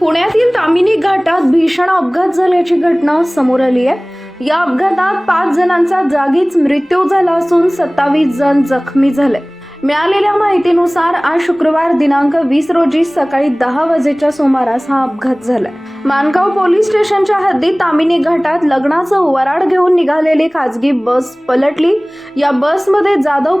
पुण्यातील तामिनी घाटात भीषण अपघात झाल्याची घटना समोर आली आहे. या अपघातात पाच जणांचा जागीच मृत्यू झाला असून सत्तावीस जण जखमी झाले. मिळालेल्या माहितीनुसार आज शुक्रवार दिनांक वीस रोजी सकाळी दहा वाजेच्या सुमारास हा अपघात झालाय मानगाव पोलीस स्टेशनच्या हद्दीत तामिनी घाटात लग्नाचं वराड घेऊन निघालेली खाजगी बस पलटली. या बसमध्ये जाधव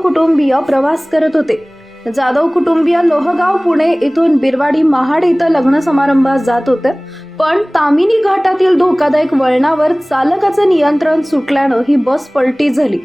कुटुंबीय प्रवास करत होते. जाधव कुटुंबीय लोहगाव पुणे इथून बिरवाडी महाड इथं लग्न समारंभात जात होते. पण तामिनी घाटातील धोकादायक वळणावर चालकाचं नियंत्रण सुटल्यानं ही बस पलटी झाली.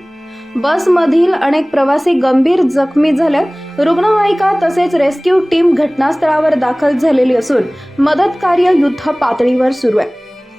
बसमधील अनेक प्रवासी गंभीर जखमी झाले. रुग्णवाहिका तसेच रेस्क्यू टीम घटनास्थळावर दाखल झालेली असून मदत कार्य युद्ध पातळीवर सुरू आहे.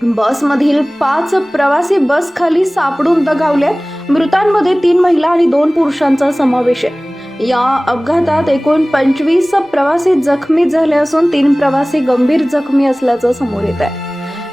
बसमधील पाच प्रवासी बस खाली सापडून दगावले मृतांमध्ये तीन महिला आणि दोन पुरुषांचा समावेश आहे. या अपघातात एकूण पंचवीस प्रवासी जखमी झाले असून तीन प्रवासी गंभीर जखमी असल्याचं समोर येत आहे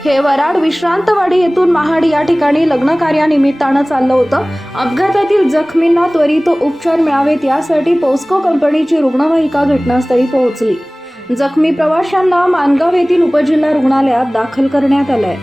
हे वराड विश्रांतवाडी येथून महाड या ठिकाणी लग्न कार्यानिमित्तानं चाललं होतं. अपघातातील जखमींना त्वरित उपचार मिळावेत यासाठी पोस्को कंपनीची रुग्णवाहिका घटनास्थळी पोहोचली. जखमी प्रवाशांना मानगाव येथील उपजिल्हा रुग्णालयात दाखल करण्यात आलंय.